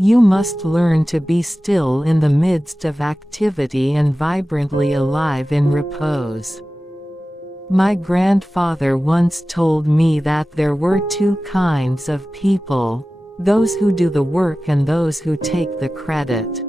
You must learn to be still in the midst of activity and vibrantly alive in repose. My grandfather once told me that there were two kinds of people those who do the work and those who take the credit.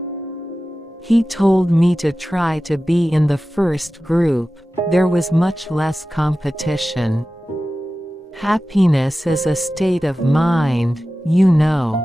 He told me to try to be in the first group, there was much less competition. Happiness is a state of mind, you know.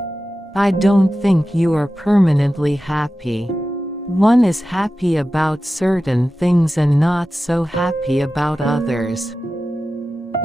I don't think you are permanently happy. One is happy about certain things and not so happy about others.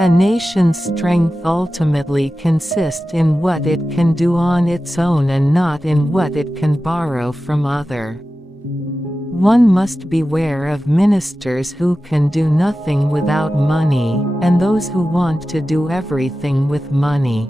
A nation's strength ultimately consists in what it can do on its own and not in what it can borrow from other. One must beware of ministers who can do nothing without money, and those who want to do everything with money.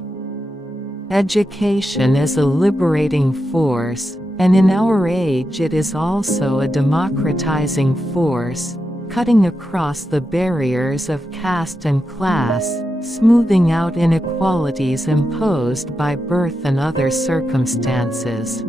Education is a liberating force, and in our age it is also a democratizing force, cutting across the barriers of caste and class, smoothing out inequalities imposed by birth and other circumstances.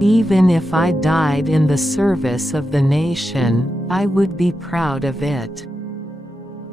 Even if I died in the service of the nation, I would be proud of it.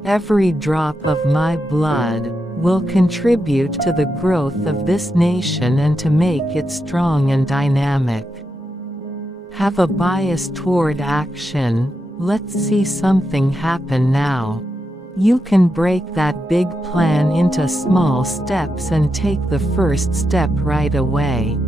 Every drop of my blood will contribute to the growth of this nation and to make it strong and dynamic. Have a bias toward action, let's see something happen now. You can break that big plan into small steps and take the first step right away.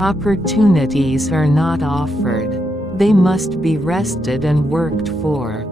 Opportunities are not offered. They must be wrested and worked for.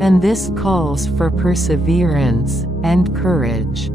And this calls for perseverance and courage.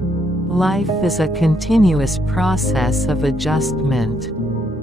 Life is a continuous process of adjustment.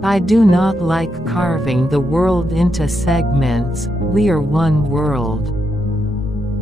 I do not like carving the world into segments, we are one world.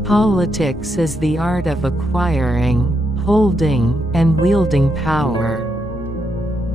Politics is the art of acquiring, holding, and wielding power.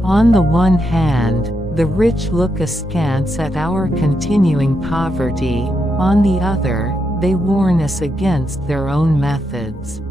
On the one hand, the rich look askance at our continuing poverty, on the other, they warn us against their own methods.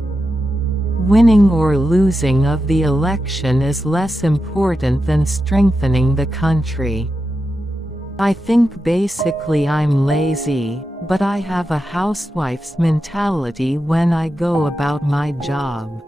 Winning or losing of the election is less important than strengthening the country. I think basically I'm lazy, but I have a housewife's mentality when I go about my job.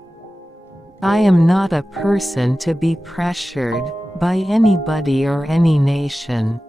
I am not a person to be pressured by anybody or any nation.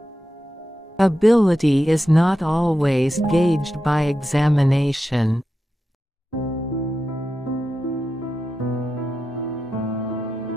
Ability is not always gauged by examination.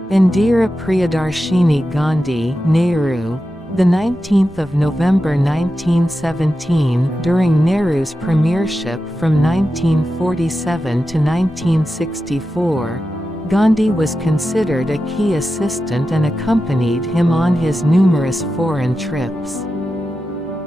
Indira Priyadarshini Gandhi Nehru, the 19th of November 1917 during Nehru's premiership from 1947 to 1964 Gandhi was considered a key assistant and accompanied him on his numerous foreign trips.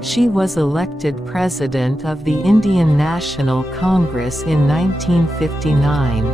She was elected President of the Indian National Congress in 1959.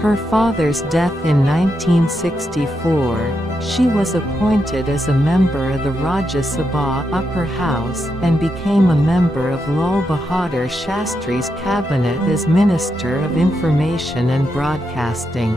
Her father's death in 1964, she was appointed as a member of the Rajya Sabha Upper House and became a member of Lal Bahadur Shastri's cabinet as Minister of Information and Broadcasting.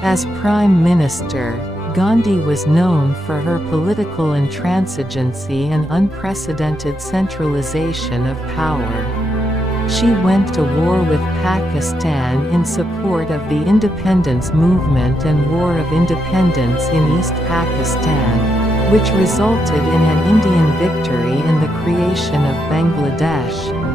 As Prime Minister, Gandhi was known for her political intransigency and unprecedented centralization of power. She went to war with Pakistan in support of the independence movement and War of Independence in East Pakistan, which resulted in an Indian victory in the creation of Bangladesh,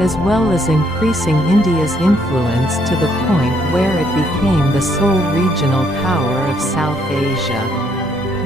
as well as increasing India's influence to the point where it became the sole regional power of South Asia.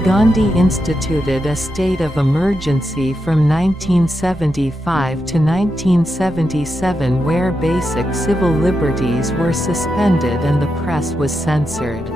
Gandhi instituted a state of emergency from 1975 to 1977 where basic civil liberties were suspended and the press was censored.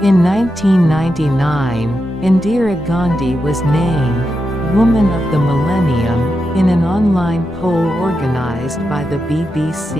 In 1999, Indira Gandhi was named Woman of the Millennium, in an online poll organized by the BBC.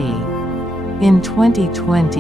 In 2020,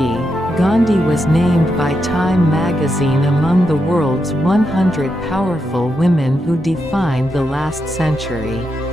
Gandhi was named by Time magazine among the world's 100 powerful women who defined the last century.